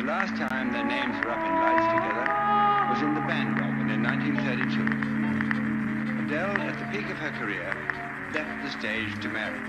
The last time their names were up in lights together was in the bandwagon in 1932. Adele, at the peak of her career, left the stage to marry.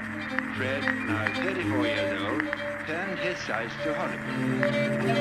Fred, now 34 years old, turned his sights to Hollywood.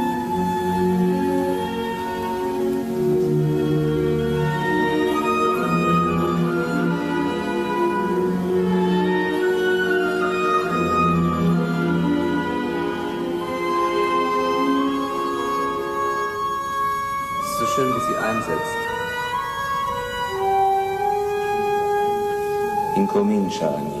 incomincia a